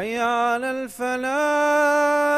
حي على الفلاح.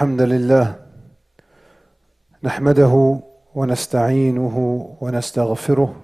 الحمد لله. نحمده ونستعينه ونستغفره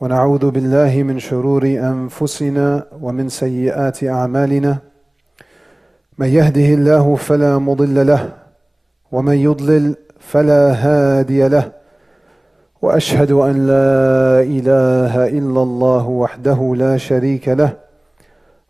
ونعوذ بالله من شرور أنفسنا ومن سيئات أعمالنا. من يهده الله فلا مضل له ومن يضلل فلا هادي له. وأشهد أن لا إله إلا الله وحده لا شريك له.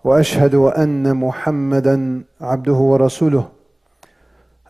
وأشهد أن محمدا عبده ورسوله.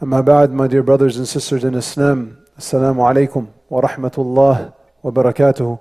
Amma ba'd, my dear brothers and sisters in Islam, Assalamu alaikum wa rahmatullah wa barakatuh.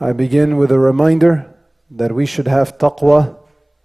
I begin with a reminder that we should have taqwa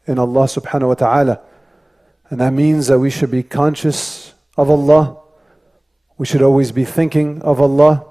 in Allah subhanahu wa ta'ala. And that means that we should be conscious of Allah. We should always be thinking of Allah.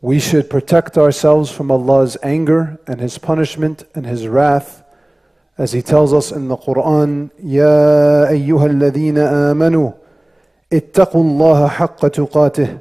We should protect ourselves from Allah's anger and His punishment and His wrath as he tells us in the Quran, يا أيها الذين آمنوا اتقوا الله حق تقاته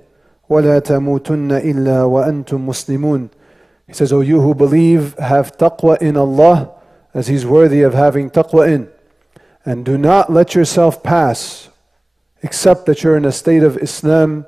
ولا تموتن إلا وأنتم مسلمون. He says, O you who believe, have taqwa in Allah as He's worthy of having taqwa in. And do not let yourself pass except that you're in a state of Islam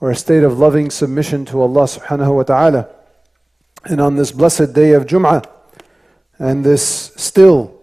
or a state of loving submission to Allah subhanahu wa ta'ala. And on this blessed day of Jum'ah, and this still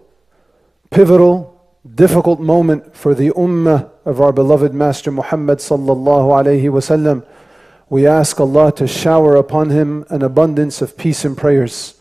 pivotal, difficult moment for the ummah of our beloved Master Muhammad sallallahu alayhi wasallam, we ask Allah to shower upon him an abundance of peace and prayers.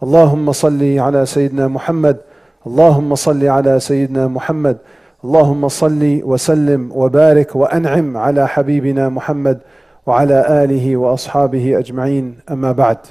Allahumma salli ala Sayyidina Muhammad, Allahumma salli ala Sayyidina Muhammad, Allahumma salli wa sallim wa barik wa an'im ala Habibina Muhammad wa ala alihi wa ashabihi ajma'in amma ba'd.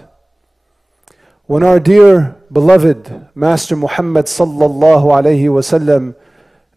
When our dear beloved Master Muhammad sallallahu alayhi wasallam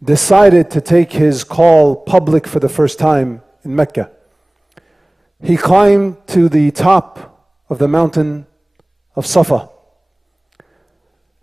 decided to take his call public for the first time in Mecca, he climbed to the top of the mountain of Safa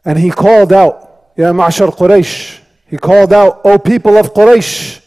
and he called out, Ya Ma'shar Quraysh, he called out, O people of Quraysh,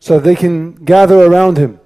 so they can gather around him.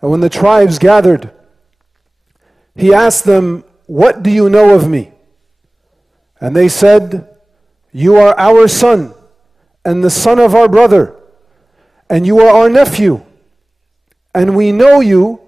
And when the tribes gathered, he asked them, what do you know of me? And they said, You are our son and the son of our brother, and you are our nephew. And we know you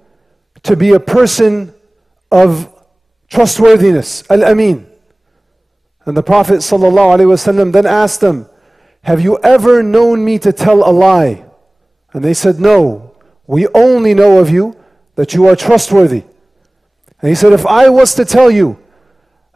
to be a person of trustworthiness, Al Amin. And the Prophet ﷺ then asked them, Have you ever known me to tell a lie? And they said, No, we only know of you that you are trustworthy. And he said, If I was to tell you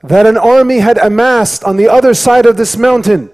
that an army had amassed on the other side of this mountain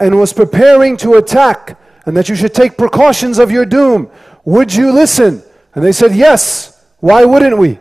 and was preparing to attack, and that you should take precautions of your doom, would you listen? And they said, Yes. Why wouldn't we?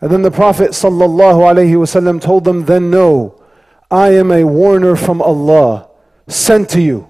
And then the Prophet ﷺ told them, Then know, I am a warner from Allah, sent to you.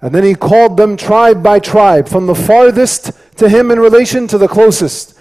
And then he called them tribe by tribe, from the farthest to him in relation to the closest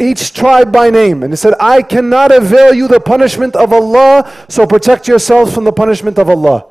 each tribe by name. And he said, I cannot avail you the punishment of Allah, so protect yourselves from the punishment of Allah.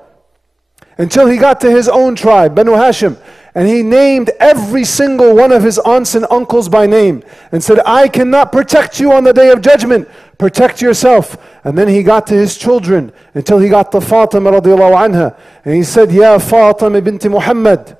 Until he got to his own tribe, Banu Hashim, and he named every single one of his aunts and uncles by name and said, I cannot protect you on the day of judgment. Protect yourself. And then he got to his children until he got to Fatima radiallahu anha. And he said, Ya Fatima binti Muhammad,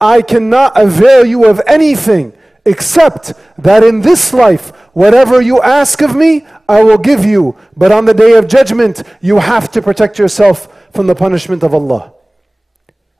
I cannot avail you of anything except that in this life, whatever you ask of me, I will give you. But on the day of judgment, you have to protect yourself from the punishment of Allah.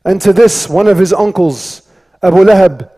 And to this, one of his uncles, Abu Lahab,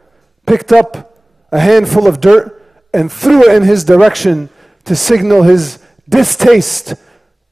picked up a handful of dirt and threw it in his direction to signal his distaste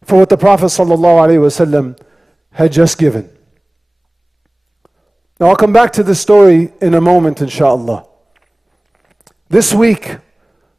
for what the Prophet ﷺ had just given. Now I'll come back to this story in a moment, inshallah. This week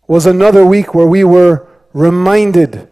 was another week where we were reminded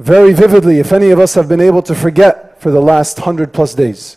very vividly, if any of us have been able to forget for the last hundred plus days,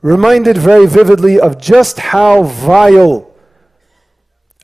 reminded very vividly of just how vile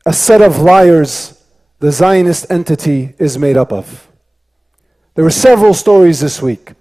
a set of liars the Zionist entity is made up of. There were several stories this week.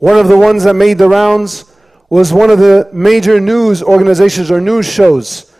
One of the ones that made the rounds was one of the major news organizations or news shows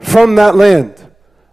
from that land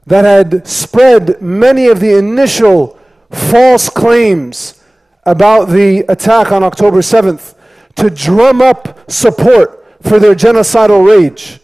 that had spread many of the initial false claims about the attack on October 7th to drum up support for their genocidal rage.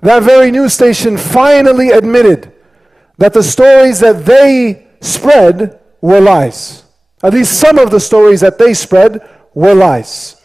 That very news station finally admitted that the stories that they spread were lies. At least some of the stories that they spread were lies.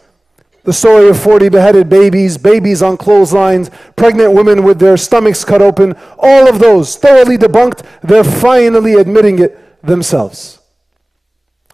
The story of 40 beheaded babies, babies on clotheslines, pregnant women with their stomachs cut open, all of those thoroughly debunked. They're finally admitting it themselves.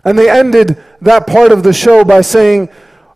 And they ended that part of the show by saying,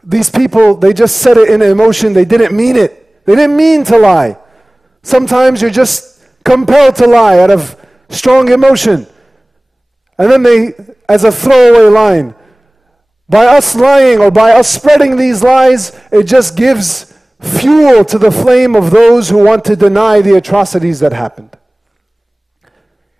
These people, they just said it in emotion, they didn't mean it. They didn't mean to lie. Sometimes you're just compelled to lie out of strong emotion. And then they, as a throwaway line, by us lying or by us spreading these lies, it just gives fuel to the flame of those who want to deny the atrocities that happened.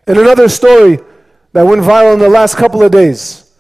In another story that went viral in the last couple of days,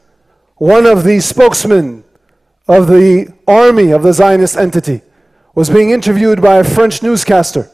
one of the spokesmen of the army of the Zionist entity was being interviewed by a French newscaster.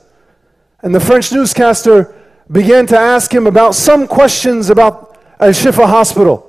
And the French newscaster began to ask him about some questions about Al Shifa Hospital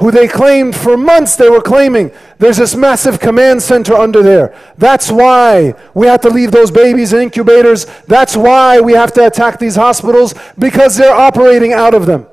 who they claimed for months they were claiming there's this massive command center under there. That's why we have to leave those babies in incubators. That's why we have to attack these hospitals because they're operating out of them.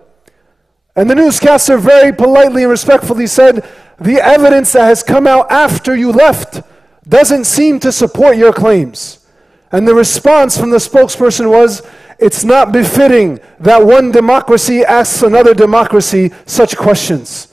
And the newscaster very politely and respectfully said, The evidence that has come out after you left doesn't seem to support your claims. And the response from the spokesperson was, It's not befitting that one democracy asks another democracy such questions.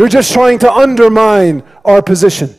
You're just trying to undermine our position.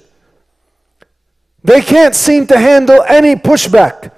They can't seem to handle any pushback.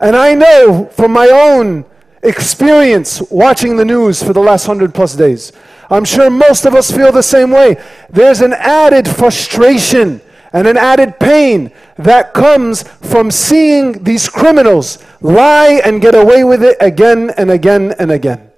And I know from my own experience watching the news for the last hundred plus days, I'm sure most of us feel the same way. There's an added frustration and an added pain that comes from seeing these criminals lie and get away with it again and again and again.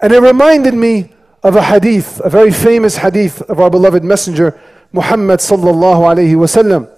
And it reminded me of a hadith, a very famous hadith of our beloved Messenger Muhammad sallallahu alayhi wasallam.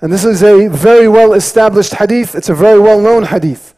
And this is a very well established hadith, it's a very well known hadith,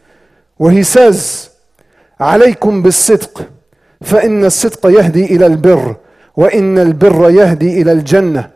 where he says, عليكم بالصدق فإن الصدق يهدي إلى البر وإن البر يهدي إلى الجنة.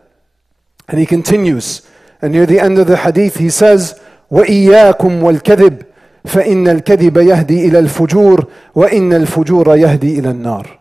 And he continues, and near the end of the hadith he says, وإياكم والكذب فإن الكذب يهدي إلى الفجور وإن الفجور يهدي إلى النار.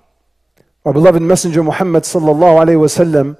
Our beloved Messenger Muhammad sallallahu alayhi wasallam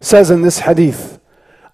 says in this hadith,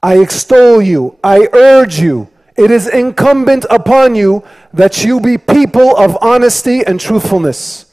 I extol you, I urge you, it is incumbent upon you that you be people of honesty and truthfulness.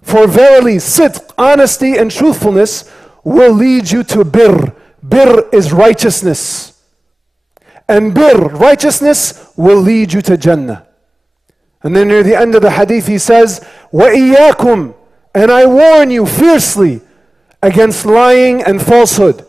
For verily, sidq, honesty and truthfulness will lead you to bir. Bir is righteousness. And bir, righteousness, will lead you to Jannah. And then near the end of the hadith, he says, وَإِيَّاكُمْ and I warn you fiercely against lying and falsehood.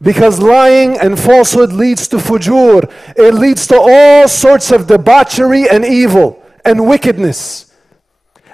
Because lying and falsehood leads to fujur. It leads to all sorts of debauchery and evil and wickedness.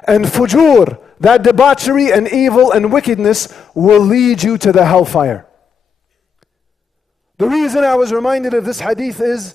And fujur, that debauchery and evil and wickedness will lead you to the hellfire. The reason I was reminded of this hadith is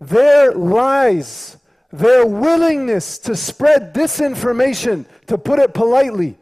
their lies, their willingness to spread disinformation, to put it politely,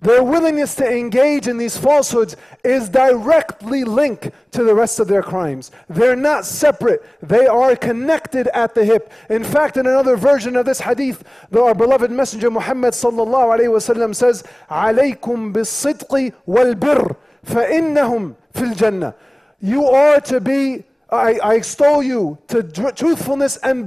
their willingness to engage in these falsehoods is directly linked to the rest of their crimes. They're not separate, they are connected at the hip. In fact, in another version of this hadith, the, our beloved Messenger Muhammad وسلم, says, عليكم بالصدق والبر فإنهم في الجنة. You are to be I, I extol you to truthfulness and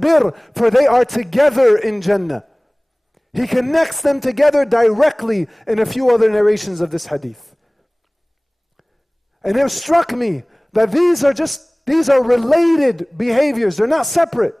bir, for they are together in Jannah. He connects them together directly in a few other narrations of this hadith. And it struck me that these are just, these are related behaviors. They're not separate.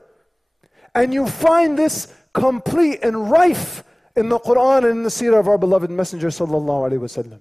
And you find this complete and rife in the Quran and in the seerah of our beloved Messenger sallallahu alaihi wasallam.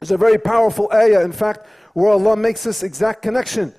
There's a very powerful ayah, in fact, where Allah makes this exact connection.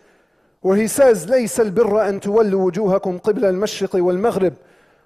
Where He says, لَيْسَ الْبِرَّ أَن تُوَلُّوا وُجُوهَكُمْ قِبْلَ الْمَشْرِقِ وَالْمَغْرِبِ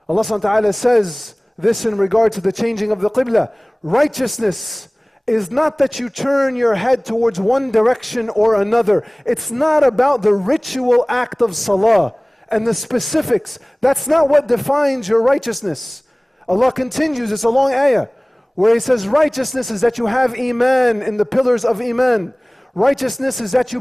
Allah subhanahu wa ta'ala says this in regard to the changing of the qibla. Righteousness is not that you turn your head towards one direction or another. It's not about the ritual act of salah and the specifics. That's not what defines your righteousness. Allah continues, it's a long ayah, where He says, Righteousness is that you have Iman in the pillars of Iman. Righteousness is that you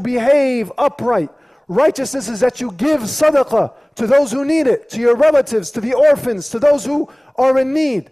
behave upright. Righteousness is that you give sadaqah to those who need it, to your relatives, to the orphans, to those who are in need.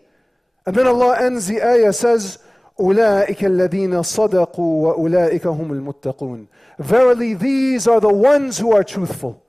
And then Allah ends the ayah, says, أولئك الذين صدقوا وأولئك هم المتقون. Verily, these are the ones who are truthful.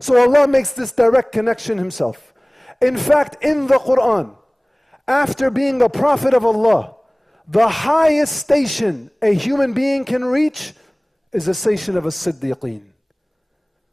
So Allah makes this direct connection Himself. In fact, in the Quran, after being a prophet of Allah, the highest station a human being can reach is the station of a Siddiqeen.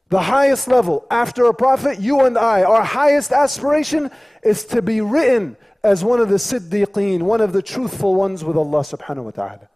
The highest level after a prophet, you and I, our highest aspiration is to be written as one of the Siddiqeen, one of the truthful ones with Allah subhanahu wa ta'ala.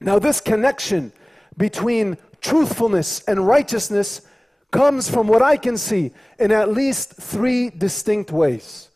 Now, this connection between truthfulness and righteousness comes from what I can see in at least three distinct ways.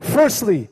Firstly,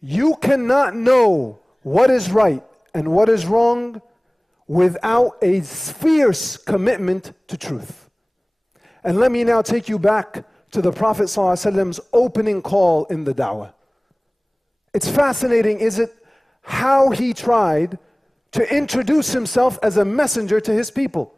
you cannot know what is right and what is wrong without a fierce commitment to truth. And let me now take you back to the Prophet ﷺ's opening call in the da'wah. It's fascinating, is it, how he tried to introduce himself as a messenger to his people.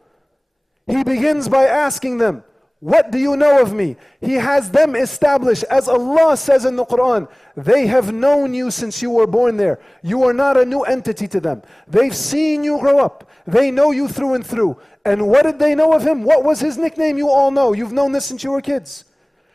He begins by asking them, What do you know of me? He has them established, as Allah says in the Quran, they have known you since you were born there. You are not a new entity to them. They've seen you grow up, they know you through and through. And what did they know of him? What was his nickname? You all know. You've known this since you were kids.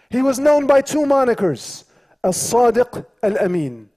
He was known by two monikers As Sadiq Al Amin,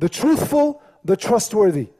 the truthful, the trustworthy.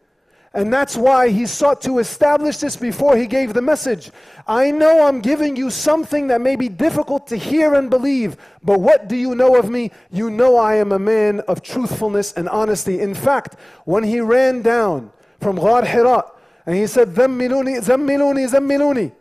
And that's why he sought to establish this before he gave the message. I know I'm giving you something that may be difficult to hear and believe, but what do you know of me? You know I am a man of truthfulness and honesty. In fact, when he ran down from Ghar Hira and he said, Zammiluni, Zammiluni, Zammiluni,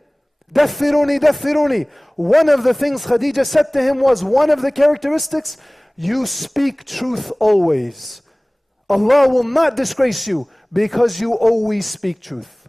Dathiruni, Dathiruni. One of the things Khadija said to him was, one of the characteristics, you speak truth always. Allah will not disgrace you because you always speak truth.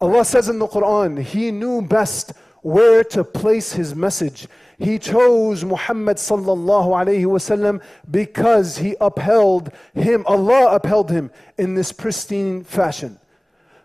Allah says in the Quran, He knew best where to place His message. He chose Muhammad sallallahu alayhi wasallam because He upheld him, Allah upheld him in this pristine fashion.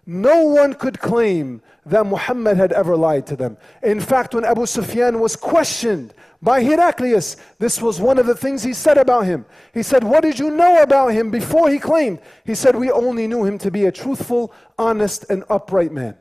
No one could claim that Muhammad had ever lied to them. In fact, when Abu Sufyan was questioned by Heraclius, this was one of the things he said about him. He said, What did you know about him before he claimed? He said, We only knew him to be a truthful, honest, and upright man.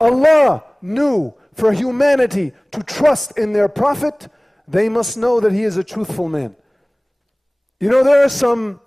Allah knew for humanity to trust in their prophet, they must know that he is a truthful man. You know, there are some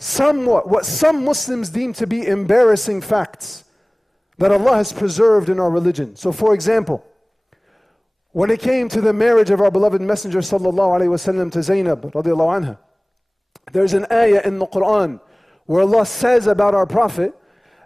somewhat what some Muslims deem to be embarrassing facts that Allah has preserved in our religion. So, for example, when it came to the marriage of our beloved Messenger sallallahu alaihi wasallam to Zainab radiallahu anha, there's an ayah in the Quran where Allah says about our Prophet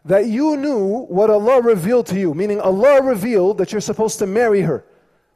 that you knew what Allah revealed to you, meaning Allah revealed that you're supposed to marry her.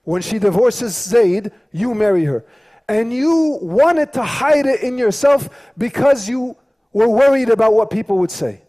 When she divorces Zayd, you marry her. And you wanted to hide it in yourself because you were worried about what people would say.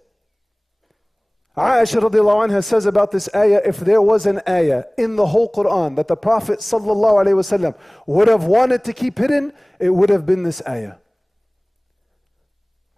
Aisha radiallahu anha says about this ayah, if there was an ayah in the whole Quran that the Prophet wasallam would have wanted to keep hidden, it would have been this ayah.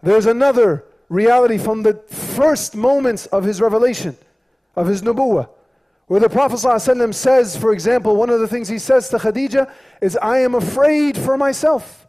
There's another reality from the first moments of his revelation, of his nubuwah, where the Prophet says, for example, one of the things he says to Khadija is, I am afraid for myself.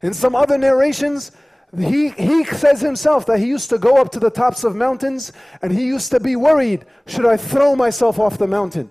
In some other narrations, he, he says himself that he used to go up to the tops of mountains and he used to be worried should I throw myself off the mountain?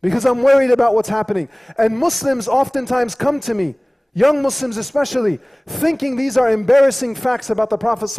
Because I'm worried about what's happening. And Muslims oftentimes come to me young Muslims especially, thinking these are embarrassing facts about the Prophet.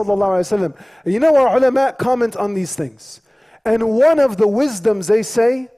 You know, our ulama comment on these things. And one of the wisdoms they say,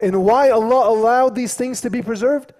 in why Allah allowed these things to be preserved,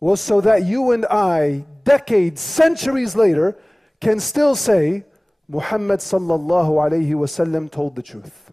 was so that you and I, decades, centuries later, can still say, Muhammad sallallahu alayhi wasallam told the truth.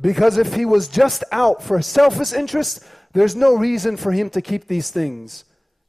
Because if he was just out for selfish interest, there's no reason for him to keep these things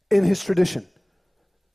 in his tradition.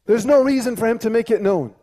There's no reason for him to make it known.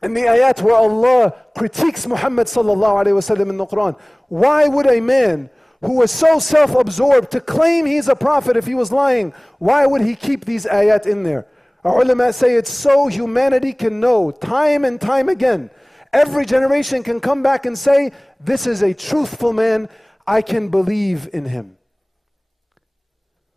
And the ayat where Allah critiques Muhammad sallallahu alayhi wasallam in the Quran, why would a man who was so self-absorbed to claim he's a prophet if he was lying, why would he keep these ayat in there? Our ulama say it's so humanity can know time and time again. Every generation can come back and say, this is a truthful man, I can believe in him.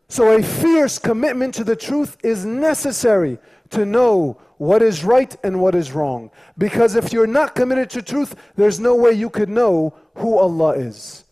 So a fierce commitment to the truth is necessary to know what is right and what is wrong. Because if you're not committed to truth, there's no way you could know who Allah is.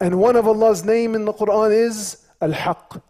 And one of Allah's name in the Quran is Al-Haq.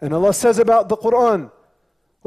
And Allah says about the Quran,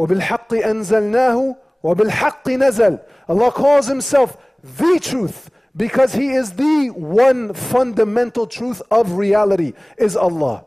وَبِالْحَقِّ أَنزَلْنَاهُ وَبِالْحَقِّ نَزَلْ Allah calls Himself the truth because He is the one fundamental truth of reality is Allah.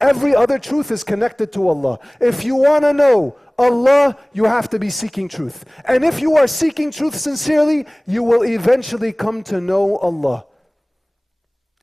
Every other truth is connected to Allah. If you want to know Allah, you have to be seeking truth. And if you are seeking truth sincerely, you will eventually come to know Allah.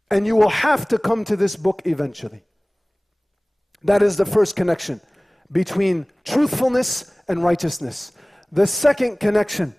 And you will have to come to this book eventually. That is the first connection between truthfulness and righteousness. The second connection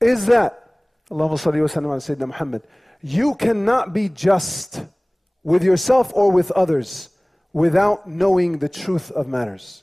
is that, Allahumma salli wa sallam ala Sayyidina Muhammad, you cannot be just with yourself or with others without knowing the truth of matters.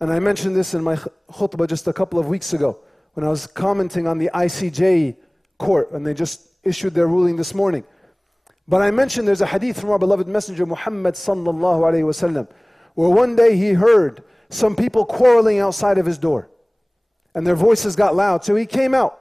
And I mentioned this in my khutbah just a couple of weeks ago when I was commenting on the ICJ court and they just issued their ruling this morning. But I mentioned there's a hadith from our beloved Messenger Muhammad sallallahu alayhi wasallam where one day he heard some people quarreling outside of his door and their voices got loud. So he came out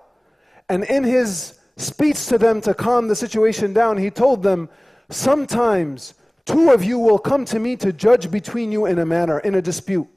and in his speech to them to calm the situation down, he told them, Sometimes two of you will come to me to judge between you in a manner, in a dispute.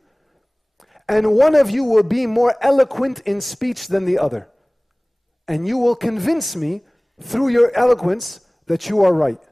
And one of you will be more eloquent in speech than the other. And you will convince me through your eloquence that you are right.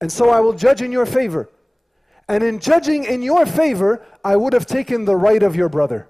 And so I will judge in your favor. And in judging in your favor, I would have taken the right of your brother.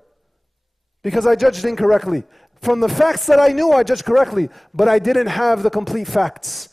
Because I judged incorrectly. From the facts that I knew, I judged correctly, but I didn't have the complete facts.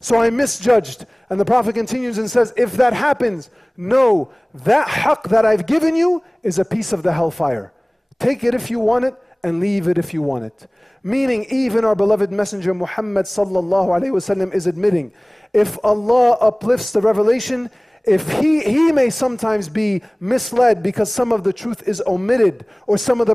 So I misjudged. And the Prophet continues and says, If that happens, know that haqq that I've given you is a piece of the hellfire. Take it if you want it, and leave it if you want it. Meaning, even our beloved Messenger Muhammad is admitting, if Allah uplifts the revelation, if he, he may sometimes be misled because some of the truth is omitted or some of the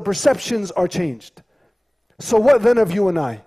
perceptions are changed. So, what then of you and I?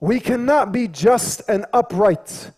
We cannot be just and upright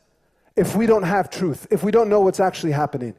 if we don't have truth, if we don't know what's actually happening.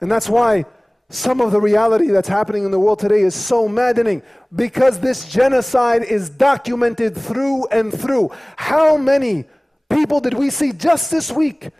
And that's why some of the reality that's happening in the world today is so maddening because this genocide is documented through and through. How many people did we see just this week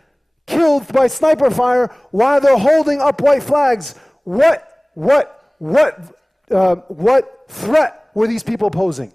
killed by sniper fire while they're holding up white flags? What, what, what, uh, what threat were these people posing?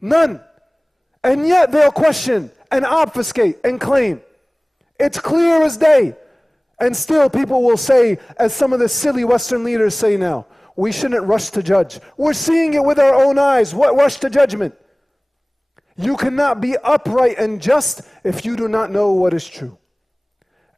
None. And yet they'll question and obfuscate and claim. It's clear as day. And still, people will say, as some of the silly Western leaders say now, we shouldn't rush to judge. We're seeing it with our own eyes. What rush to judgment? You cannot be upright and just if you do not know what is true.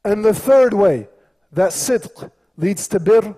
And the third way that sidq leads to bir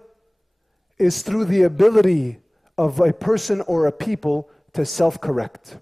is through the ability of a person or a people to self correct.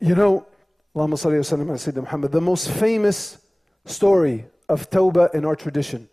You know, Muhammad, the most famous story of Tawbah in our tradition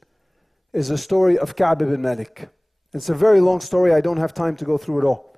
is the story of Ka'b ibn Malik. It's a very long story, I don't have time to go through it all.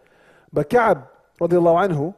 But Ka'b anhu,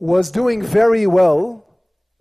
was doing very well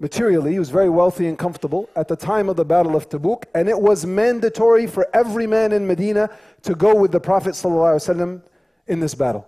materially, he was very wealthy and comfortable at the time of the Battle of Tabuk, and it was mandatory for every man in Medina to go with the Prophet ﷺ in this battle.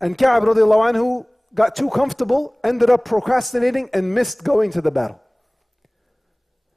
And Ka'b anhu got too comfortable, ended up procrastinating, and missed going to the battle.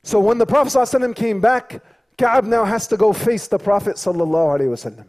So when the Prophet ﷺ came back, Ka'ab now has to go face the Prophet wasallam.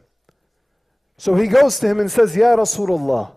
So he goes to him and says, Ya Rasulullah,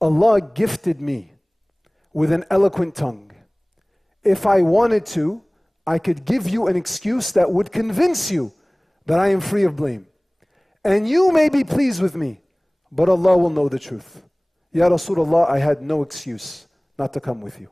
Allah gifted me with an eloquent tongue. If I wanted to, I could give you an excuse that would convince you that I am free of blame. And you may be pleased with me, but Allah will know the truth. Ya Rasulullah, I had no excuse not to come with you.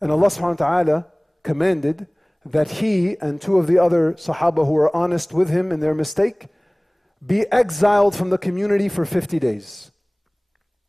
And Allah subhanahu wa ta'ala commanded that he and two of the other Sahaba who were honest with him in their mistake be exiled from the community for 50 days.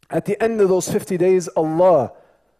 At the end of those 50 days, Allah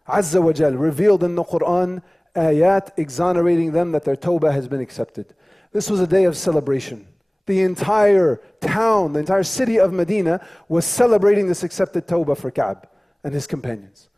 Azza wa Jal revealed in the Quran ayat exonerating them that their tawbah has been accepted. This was a day of celebration. The entire town, the entire city of Medina was celebrating this accepted tawbah for Ka'b and his companions.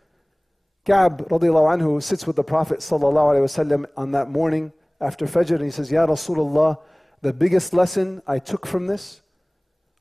Ka'b anhu sits with the Prophet wasallam on that morning after Fajr and he says, Ya Rasulullah, the biggest lesson I took from this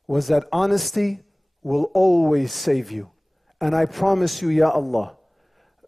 was that honesty will always save you. And I promise you, Ya Allah,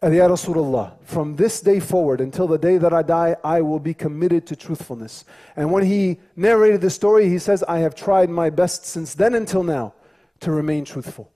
Ya Rasulullah, from this day forward until the day that I die, I will be committed to truthfulness. And when he narrated the story, he says, I have tried my best since then until now to remain truthful.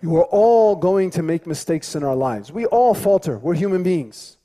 You are all going to make mistakes in our lives. We all falter. We're human beings.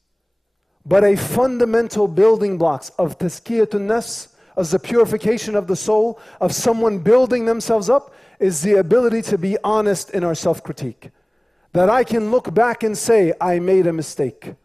But a fundamental building blocks of tazkiyatun nafs, of the purification of the soul, of someone building themselves up, is the ability to be honest in our self critique that I can look back and say, I made a mistake.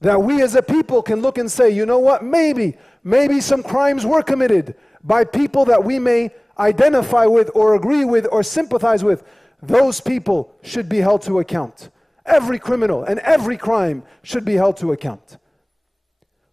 That we as a people can look and say, you know what, maybe, maybe some crimes were committed by people that we may identify with or agree with or sympathize with. Those people should be held to account. Every criminal and every crime should be held to account.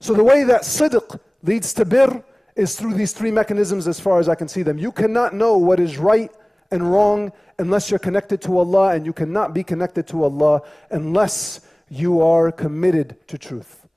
So the way that sidq leads to bir is through these three mechanisms as far as I can see them. You cannot know what is right and wrong unless you're connected to Allah, and you cannot be connected to Allah unless you are committed to truth.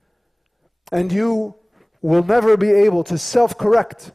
And you will never be able to self correct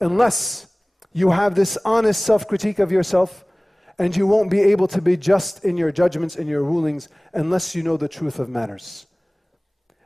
unless you have this honest self critique of yourself, and you won't be able to be just in your judgments and your rulings unless you know the truth of matters.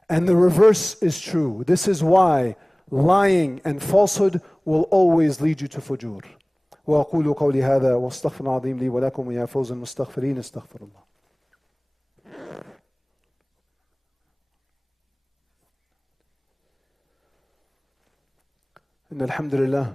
And the reverse is true. This is why lying and falsehood will always lead you to fujur. وأقول قولي هذا واستغفر العظيم لي ولكم ويا فوز المستغفرين استغفر الله. إن الحمد لله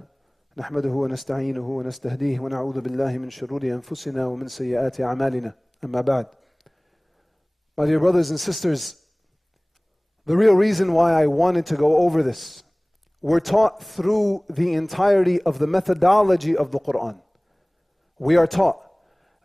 نحمده ونستعينه ونستهديه ونعوذ بالله من شرور أنفسنا ومن سيئات أعمالنا. أما بعد My dear brothers and sisters, the real reason why I wanted to go over this we're taught through the entirety of the methodology of the Quran. We are taught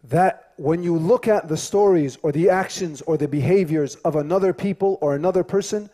that when you look at the stories or the actions or the behaviors of another people or another person,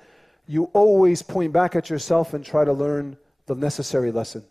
you always point back at yourself and try to learn the necessary lesson.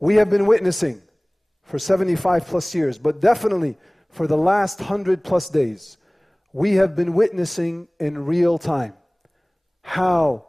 We have been witnessing for 75 plus years, but definitely for the last 100 plus days, we have been witnessing in real time how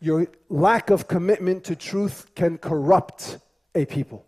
your lack of commitment to truth can corrupt a people.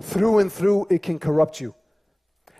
Through and through, it can corrupt you.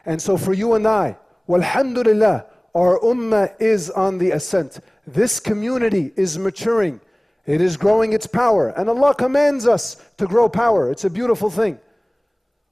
And so for you and I, walhamdulillah, our ummah is on the ascent. This community is maturing. It is growing its power. And Allah commands us to grow power. It's a beautiful thing.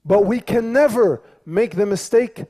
But we can never make the mistake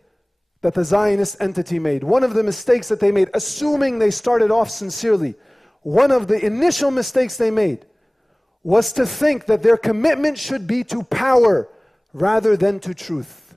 that the Zionist entity made. One of the mistakes that they made, assuming they started off sincerely, one of the initial mistakes they made was to think that their commitment should be to power rather than to truth.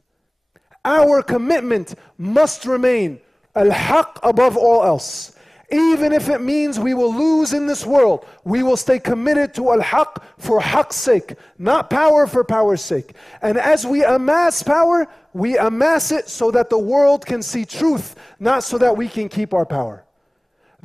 Our commitment must remain al-haq above all else. Even if it means we will lose in this world, we will stay committed to al-haq for haq's sake, not power for power's sake. And as we amass power, we amass it so that the world can see truth, not so that we can keep our power.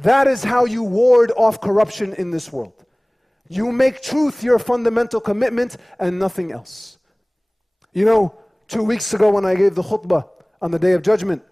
That is how you ward off corruption in this world. You make truth your fundamental commitment and nothing else. You know, two weeks ago when I gave the khutbah on the day of judgment,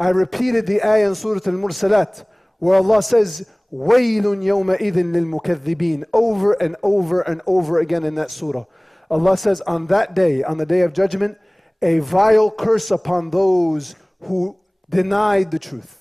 I repeated the ayah in Surah Al Mursalat where Allah says, وَيْلٌ يَوْمَئِذٍ لِلْمُكَذِّبِينَ over and over and over again in that surah. Allah says, on that day, on the day of judgment, a vile curse upon those who denied the truth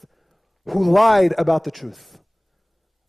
who lied about the truth.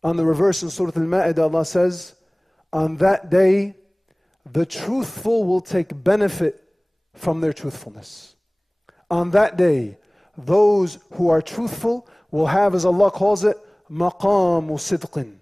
On the reverse in Surah Al Ma'idah, Allah says, On that day, the truthful will take benefit from their truthfulness. On that day, those who are truthful will have, as Allah calls it, maqam sidqin.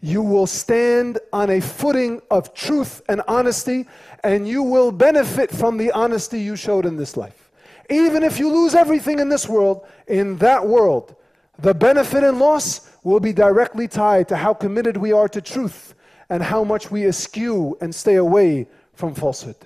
You will stand on a footing of truth and honesty, and you will benefit from the honesty you showed in this life. Even if you lose everything in this world, in that world, the benefit and loss will be directly tied to how committed we are to truth and how much we eschew and stay away from falsehood.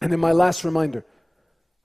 And in my last reminder,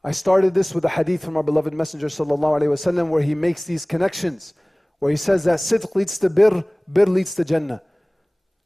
I started this with a hadith from our beloved Messenger wasallam where he makes these connections, where he says that sidq leads to bir, bir leads to Jannah.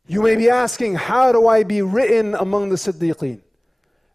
You may be asking, how do I be written among the Siddiqeen?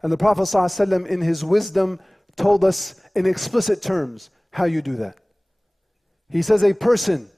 And the Prophet ﷺ, in his wisdom, told us in explicit terms how you do that. He says, A person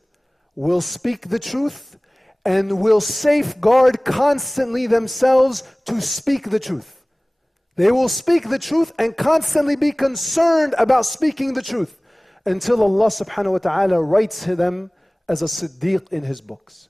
will speak the truth and will safeguard constantly themselves to speak the truth. They will speak the truth and constantly be concerned about speaking the truth until Allah subhanahu wa ta'ala writes to them as a siddiq in His books.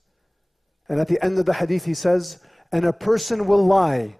And at the end of the hadith, He says, And a person will lie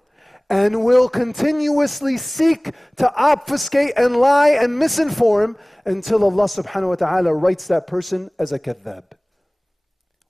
and will continuously seek to obfuscate and lie and misinform until Allah subhanahu wa ta'ala writes that person as a kadhab.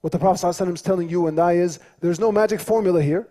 What the Prophet ﷺ is telling you and I is there's no magic formula here.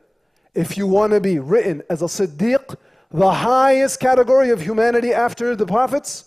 If you want to be written as a siddiq, the highest category of humanity after the prophets,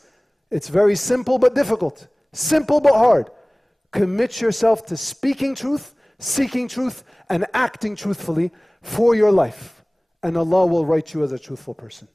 it's very simple but difficult. Simple but hard. Commit yourself to speaking truth, seeking truth, and acting truthfully for your life and Allah will write you as a truthful person.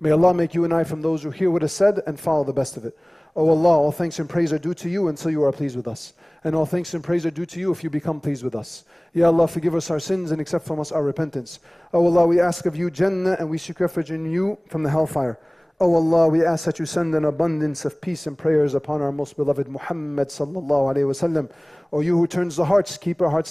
May Allah make you and I from those who hear what is said and follow the best of it. O Allah, all thanks and praise are due to you until you are pleased with us. And all thanks and praise are due to you if you become pleased with us. Ya Allah, forgive us our sins and accept from us our repentance. O Allah, we ask of you Jannah and we seek refuge in you from the hellfire. O Allah, we ask that you send an abundance of peace and prayers upon our most beloved Muhammad sallallahu alayhi wasallam. O you who turns the hearts, keep our hearts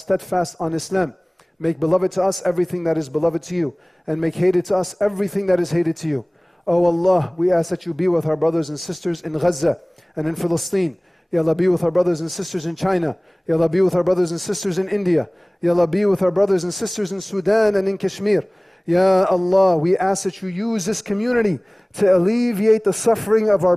steadfast on Islam. Make beloved to us everything that is beloved to you, and make hated to us everything that is hated to you. O oh Allah, we ask that you be with our brothers and sisters in Gaza and in Palestine. Ya Allah, be with our brothers and sisters in China. Ya Allah, be with our brothers and sisters in India. Ya Allah, be with our brothers and sisters in Sudan and in Kashmir. Ya Allah, we ask that you use this community to alleviate the suffering of our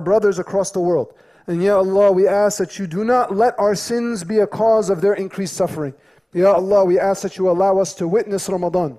brothers across the world. And Ya Allah, we ask that you do not let our sins be a cause of their increased suffering. Ya Allah, we ask that you allow us to witness Ramadan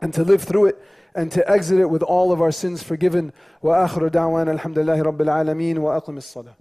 and to live through it and to exit it with all of our sins forgiven. Da'wana alhamdulillahi rabbil alameen wa aqim as-salah.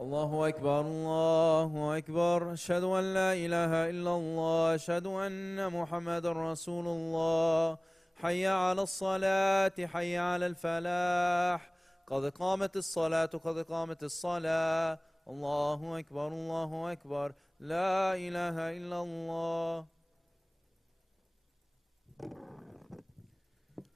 الله أكبر الله أكبر أشهد أن لا إله إلا الله أشهد أن محمد رسول الله حي على الصلاة حي على الفلاح قد قامت الصلاة قد قامت الصلاة Allahu Ekber, Allahu Ekber, La ilahe illallah.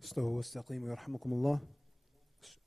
Stahu istaqimu yarhamukumullah.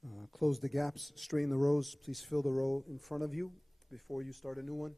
Uh, close the gaps, straighten the rows. Please fill the row in front of you before you start a new one.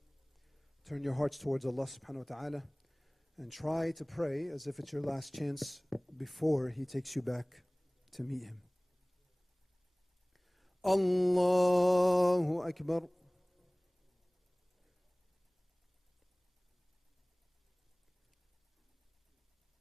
Turn your hearts towards Allah subhanahu wa ta'ala and try to pray as if it's your last chance before He takes you back to meet Him. Allahu Akbar.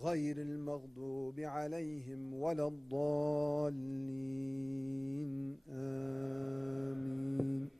غير المغضوب عليهم ولا الضالين. آمين.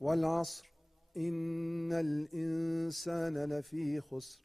والعصر. إن الإنسان لفي خسر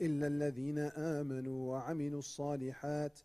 إلا الذين آمنوا وعملوا الصالحات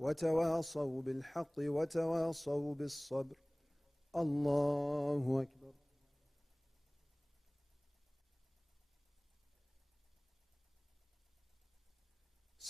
وتواصوا بالحق وتواصوا بالصبر. الله أكبر.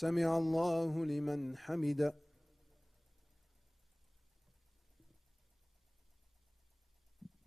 سمع الله لمن حمد.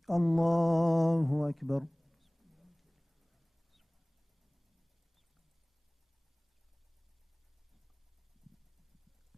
الله أكبر.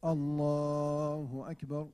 الله أكبر.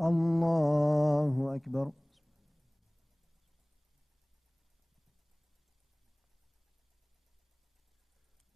الله أكبر.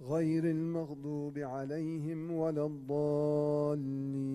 غير المغضوب عليهم ولا الضالين.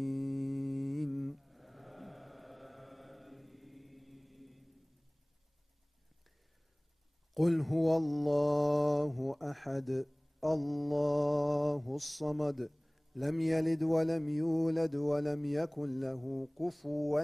قل هو الله أحد الله الصمد. لم يلد ولم يولد ولم يكن له كفوا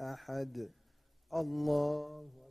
أحد. الله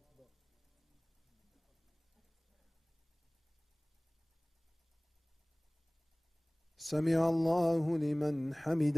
سمع الله لمن حمد.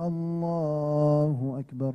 الله أكبر.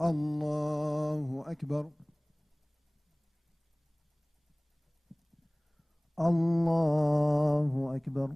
الله أكبر. الله أكبر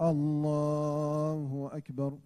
الله أكبر.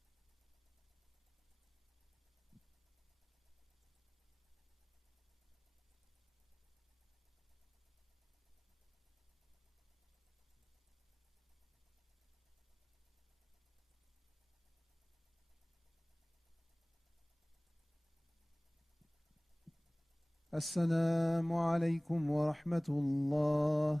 السلام عليكم ورحمة الله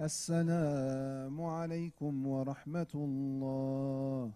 السلام عليكم ورحمة الله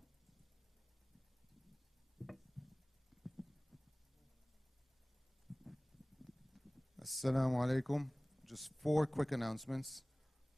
Assalamu alaikum. Just four quick announcements.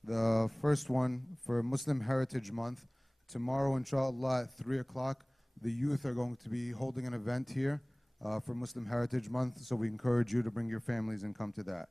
The first one for Muslim Heritage Month. Tomorrow, inshallah, at 3 o'clock, the youth are going to be holding an event here uh, for Muslim Heritage Month, so we encourage you to bring your families and come to that.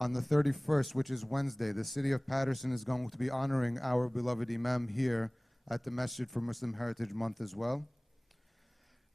On the 31st, which is Wednesday, the city of Paterson is going to be honoring our beloved Imam here at the Masjid for Muslim Heritage Month as well.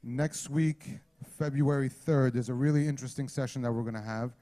Next week, February 3rd, there's a really interesting session that we're going to have.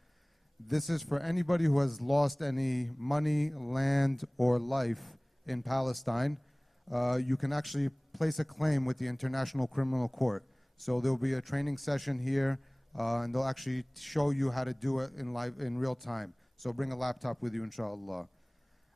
This is for anybody who has lost any money, land, or life in Palestine. Uh, you can actually place a claim with the International Criminal Court. So there'll be a training session here, uh, and they'll actually show you how to do it in live in real time. So bring a laptop with you, inshallah.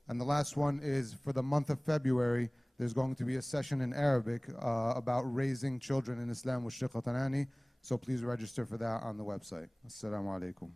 And the last one is for the month of February. There's going to be a session in Arabic uh, about raising children in Islam with Sheikh Tanani. So please register for that on the website. Assalamu alaikum.